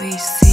we see.